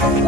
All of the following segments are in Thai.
สวัสดี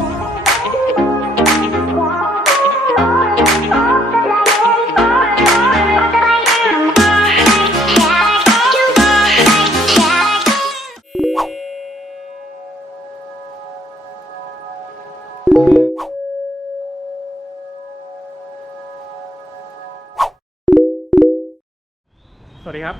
ครับ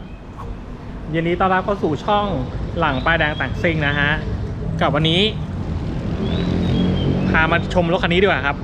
ยินดีต้อนรับเข้าสู่ช่องหลังป้ายแดงแต่งซิ่งนะฮะ กับวันนี้ พามาชมรถคันนี้ดีกว่าครับ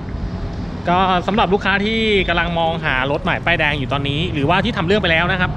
ก็สำหรับลูกค้าที่กำลังมองหารถใหม่ป้ายแดงอยู่ตอนนี้ หรือว่าที่ทำเรื่องไปแล้วนะครับ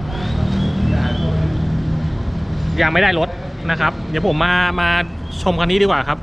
ยังไม่ได้รถนะครับ เดี๋ยวผมมามาชมคันนี้ดีกว่าครับ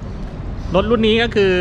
รถรุ่นนี้ก็คือ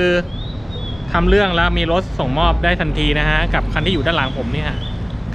ทำเรื่องแล้วมีรถส่งมอบได้ทันทีนะฮะกับคันที่อยู่ด้านหลังผมเนี่ย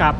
กับ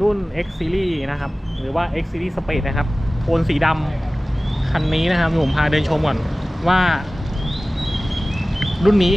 รุ่น X Series นะครับ หรือว่า X Series Space นะครับโทนสีดำคันนี้นะครับผมพาเดินชมก่อนว่า รุ่นนี้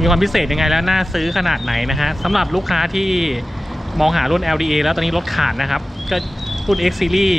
มีความพิเศษยังไงแล้วน่าซื้อขนาดไหนนะฮะสำหรับลูกค้าที่มองหารุ่น LDA แล้วตอนนี้รถขาดนะครับ ก็รุ่น X Series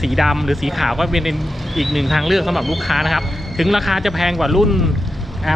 สีดำหรือสีขาวก็เป็นอีกหนึ่งทางเลือกสำหรับลูกค้านะครับ ถึงราคาจะแพงกว่ารุ่น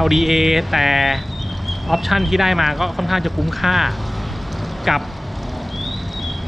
LDA แต่ออปชันที่ได้มาก็ค่อนข้างจะคุ้มค่ากับ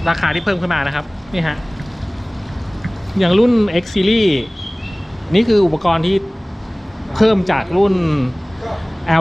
ราคาที่เพิ่มขึ้นมานะครับ นี่ฮะ อย่างรุ่น X Series นี่คืออุปกรณ์ที่ เพิ่มจากรุ่น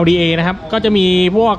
LDA นะครับ ก็จะมีพวก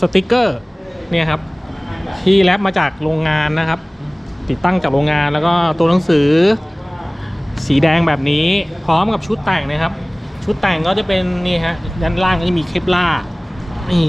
สติกเกอร์เนี่ยครับ ที่แรปมาจากโรงงานนะครับ ติดตั้งจากโรงงานแล้วก็ตัวหนังสือ สีแดงแบบนี้พร้อมกับชุดแต่งนะครับ ชุดแต่งก็จะเป็นนี่ฮะด้านล่างก็จะมีเคปล่าร์นี่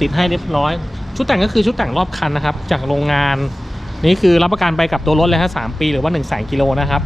ติดให้เรียบร้อย ชุดแต่งก็คือชุดแต่งรอบคันนะครับ จากโรงงาน นี่คือรับประกันไปกับตัวรถเลยฮะสามปีหรือว่า1นึ่งแสนกิโลนะครับ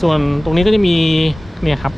ส่วนตรงนี้ก็จะมีเนี่ยครับ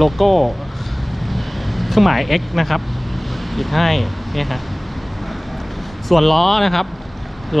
โลโก้เครื่องหมาย X นะครับติดให้เนี่ยฮะส่วนล้อนะครับ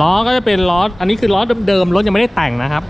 ล้อก็จะเป็นล้ออันนี้คือล้อเดิมๆรถยังไม่ได้แต่งนะครับ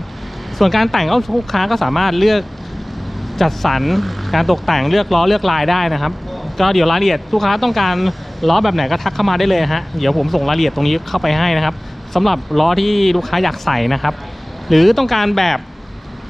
ส่วนการแต่งก็ลูกค้าก็สามารถเลือกจัดสรรการตกแต่งเลือกล้อเลือกลายได้นะครับ ก็เดี๋ยวรายละเอียดลูกค้าต้องการล้อแบบไหนก็ทักเข้ามาได้เลยฮะเดี๋ยวผมส่งรายละเอียดตรงนี้เข้าไปให้นะครับสำหรับล้อที่ลูกค้าอยากใส่นะครับ หรือต้องการแบบ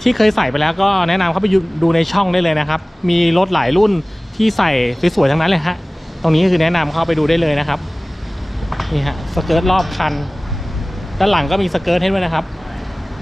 ที่เคยใส่ไปแล้วก็แนะนำเข้าไปดูในช่องได้เลยนะครับ มีรถหลายรุ่นที่ใส่สวยๆทั้งนั้นเลยฮะ ตรงนี้คือแนะนำเข้าไปดูได้เลยนะครับ นี่ฮะสเกิร์ตรอบคัน ด้านหลังก็มีสเกิร์ตให้ด้วยนะครับ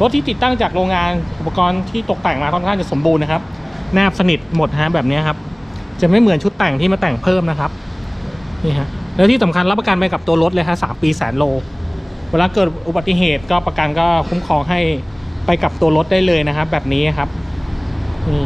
รถที่ติดตั้งจากโรงงานอุปกรณ์ที่ตกแต่งมาค่อนข้างจะสมบูรณ์นะครับ แนบสนิทหมดฮะแบบนี้ครับ จะไม่เหมือนชุดแต่งที่มาแต่งเพิ่มนะครับนี่ฮะแล้วที่สำคัญรับประกันไปกับตัวรถเลยฮะสามปีแสนโล เวลาเกิดอุบัติเหตุก็ประกันก็คุ้มครองให้ ไปกับตัวรถได้เลยนะครับ แบบนี้ครับนี่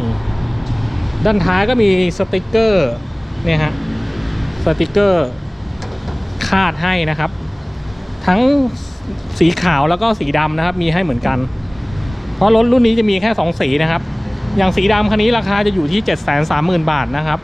ด้านท้ายก็มีสติกเกอร์เนี่ยฮะสติกเกอร์คาดให้นะครับ ทั้งสีขาวแล้วก็สีดำนะครับ มีให้เหมือนกัน เพราะรถรุ่นนี้จะมีแค่ 2 สีนะครับ อย่างสีดำคันนี้ราคาจะอยู่ที่ 7 3 0 0 0 0 บาทนะครับ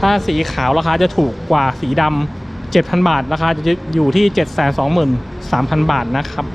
ถ้าสีขาวราคาจะถูกกว่าสีดำ7,000 บาท ราคาจะอยู่ที่ 7 2 3 0 0 0 บาทนะครับ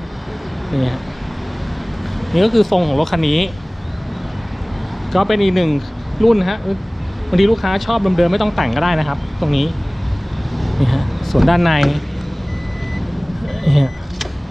นี่ฮะ นี่ก็คือทรงของรถคันนี้ ก็เป็นอีกหนึ่งรุ่นฮะบางทีลูกค้าชอบเดิมๆไม่ต้องแต่งก็ได้นะครับ ตรงนี้นี่ฮะส่วนด้านใน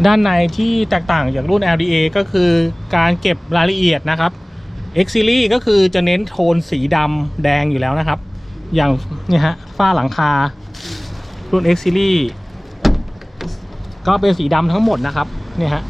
ด้านในที่แตกต่างจากรุ่น LDA ก็คือการเก็บรายละเอียดนะครับ X Series ก็คือจะเน้นโทนสีดำแดงอยู่แล้วนะครับ อย่างนี่ฮะฝ้าหลังคา รุ่น X Series ก็เป็นสีดำทั้งหมดนะครับ เนี่ยฮะ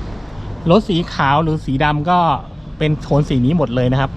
รถสีขาวหรือสีดำก็เป็นโทนสีนี้หมดเลยนะครับ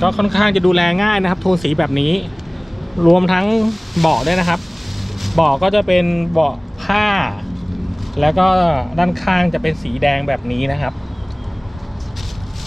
ก็ค่อนข้างจะดูแลง่ายนะครับ โทนสีแบบนี้ รวมทั้งเบาะด้วยนะครับ เบาะก็จะเป็นเบาะผ้า แล้วก็ด้านข้างจะเป็นสีแดงแบบนี้นะครับ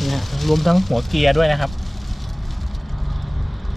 นี่รวมทั้งหัวเกียร์ด้วยนะครับ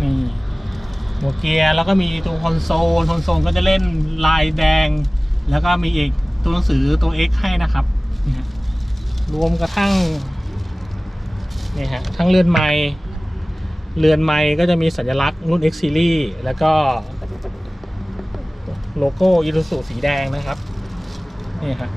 นี่หัวเกียร์แล้วก็มีตัวคอนโซลคอนโซลก็จะเล่นลายแดง แล้วก็มีอีก ตัวหนังสือตัว X ให้นะครับรวมกระทั่งนี่ฮะทั้งเรือนไม้เรือนไม้ก็จะมีสัญลักษณ์รุ่น X Series แล้วก็โลโก้อิรุสุสีแดงนะครับนี่ครับ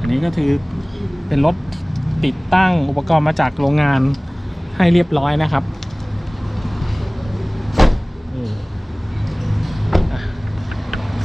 อันนี้ก็คือเป็นรถติดตั้งอุปกรณ์มาจากโรงงานให้เรียบร้อยนะครับ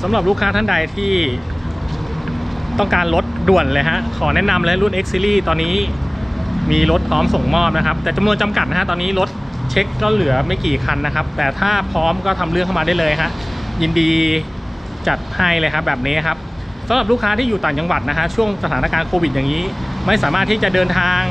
สำหรับลูกค้าท่านใดที่ ต้องการรถด่วนเลยฮะ ขอแนะนำเลยรุ่น X Series ตอนนี้มีรถพร้อมส่งมอบนะครับ แต่จำนวนจำกัดนะฮะ ตอนนี้รถเช็คก็เหลือไม่กี่คันนะครับ แต่ถ้าพร้อมก็ทำเรื่องเข้ามาได้เลยฮะ ยินดีจัดให้เลยครับแบบนี้ครับสำหรับลูกค้าที่อยู่ต่างจังหวัดนะฮะ ช่วงสถานการณ์โควิดอย่างนี้ ไม่สามารถที่จะเดินทาง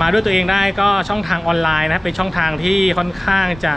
มาด้วยตัวเองได้ก็ช่องทางออนไลน์นะเป็นช่องทางที่ค่อนข้างจะ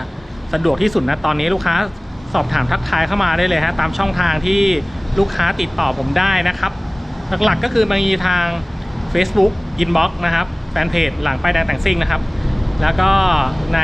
สะดวกที่สุดนะตอนนี้ลูกค้าสอบถามทักทายเข้ามาได้เลยฮะตามช่องทางที่ลูกค้าติดต่อผมได้นะครับ หลักๆก็คือมีทาง Facebook Inbox นะครับแฟนเพจหลังป้ายแดงแต่งซิ่งนะครับ แล้วก็ใน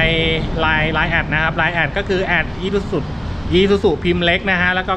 Line Line แอดนะครับ Line แอดก็คือแอดอีสุดยีสุสุพิมพ์เล็กนะฮะแล้วก็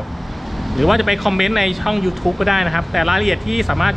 999 หรือว่าจะไปคอมเมนต์ในช่อง YouTube ก็ได้นะครับ แต่รายละเอียดที่สามารถ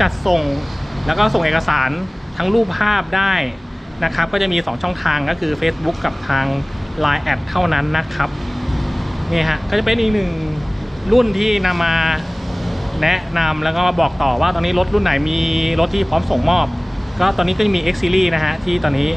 จัดส่ง แล้วก็ส่งเอกสารทั้งรูปภาพได้นะครับ ก็จะมี 2 ช่องทางก็คือ Facebook กับทาง Line แอดเท่านั้นนะครับนี่ฮะก็จะเป็นอีกหนึ่งรุ่นที่นำมา แนะนำแล้วก็มาบอกต่อว่าตอนนี้รถรุ่นไหนมีรถที่พร้อมส่งมอบ ก็ตอนนี้ก็จะมี X Series นะฮะที่ตอนนี้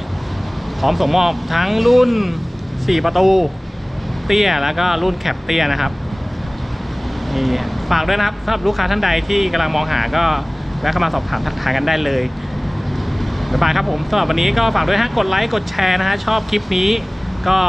พร้อมส่งมอบทั้งรุ่น 4 ประตูเตี้ยแล้วก็รุ่นแคปเตี้ยนะครับนี่ฝากด้วยนะครับสำหรับลูกค้าท่านใดที่กำลังมองหาก็แวะเข้ามาสอบถามทักทายกันได้เลยบ๊ายบายครับผมสำหรับวันนี้ก็ฝากด้วยฮะกดไลค์กดแชร์นะฮะชอบคลิปนี้ก็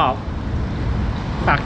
ฝาก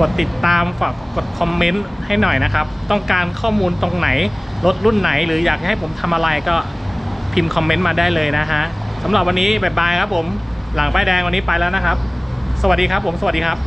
กดติดตามฝากกดคอมเมนต์ให้หน่อยนะครับ ต้องการข้อมูลตรงไหน รถรุ่นไหน หรืออยากให้ผมทำอะไรก็พิมพ์คอมเมนต์มาได้เลยนะฮะสำหรับวันนี้บ๊ายบายครับผม หลังป้ายแดงวันนี้ไปแล้วนะครับ สวัสดีครับผม สวัสดีครับ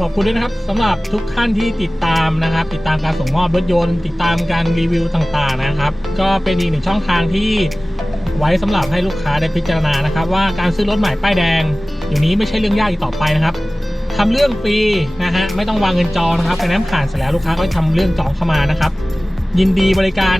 ขอบคุณด้วยนะครับสำหรับทุกท่านที่ติดตามนะครับ ติดตามการส่งมอบรถยนต์ ติดตามการรีวิวต่างๆนะครับ ก็เป็นอีกหนึ่งช่องทางที่ไว้สำหรับให้ลูกค้าได้พิจารณานะครับ ว่าการซื้อรถใหม่ป้ายแดง อยู่นี้ไม่ใช่เรื่องยากอีกต่อไปนะครับ ทำเรื่องฟรีนะฮะไม่ต้องวางเงินจองนะครับไปน้ำผ่านเสร็จแล้วลูกค้าก็ทำเรื่องจองเข้ามานะครับ ยินดีบริการ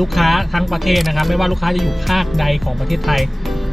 ลูกค้าทั้งประเทศนะครับ ไม่ว่าลูกค้าจะอยู่ภาคใดของประเทศไทย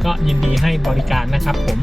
ก็ยินดีให้บริการนะครับ ผม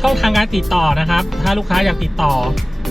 ช่องทางการติดต่อนะครับ ถ้าลูกค้าอยากติดต่อ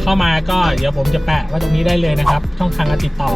เข้ามาก็เดี๋ยวผมจะแปะไว้ตรงนี้ได้เลยนะครับ ช่องทางการติดต่อ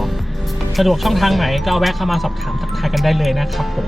สะดวกช่องทางไหนก็แวะเข้ามาสอบถามทักทายกันได้เลยนะครับ ผม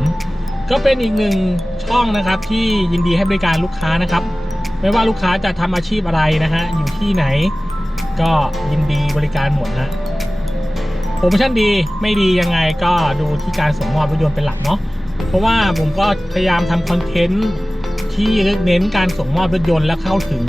ก็เป็นอีกหนึ่งช่องนะครับที่ยินดีให้บริการลูกค้านะครับ ไม่ว่าลูกค้าจะทำอาชีพอะไรนะฮะ อยู่ที่ไหน ก็ยินดีบริการหมดฮะโปรโมชั่นดีไม่ดียังไงก็ดูที่การส่งมอบรถยนต์เป็นหลักเนาะเพราะว่าผมก็พยายามทำคอนเทนต์ที่เน้นการส่งมอบรถยนต์และเข้าถึง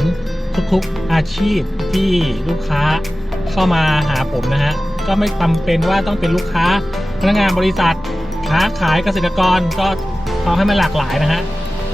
ทุกๆอาชีพที่ลูกค้าเข้ามาหาผมนะฮะ ก็ไม่จำเป็นว่าต้องเป็นลูกค้าพนักงานบริษัทค้าขายเกษตรกรก็เอาให้มันหลากหลายนะฮะ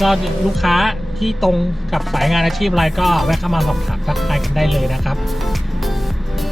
ก็ลูกค้า ที่ตรงกับสายงานอาชีพอะไรก็แวะเข้ามาสอบถามทักทายกันได้เลยนะครับ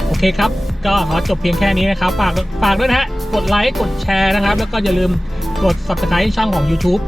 โอเคครับ ก็ขอจบเพียงแค่นี้นะครับ ฝากฝากด้วยนะฮะกดไลค์กดแชร์นะครับ แล้วก็อย่าลืมกด subscribe ช่องของ YouTube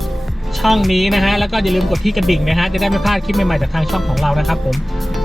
ช่องนี้นะฮะ แล้วก็อย่าลืมกดที่กระดิ่งนะฮะ จะได้ไม่พลาดคลิปใหม่ๆจากทางช่องของเรานะครับผม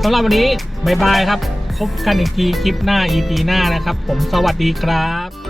สำหรับวันนี้บายบายครับ พบกันอีกทีคลิปหน้า EP หน้านะครับ ผม สวัสดีครับ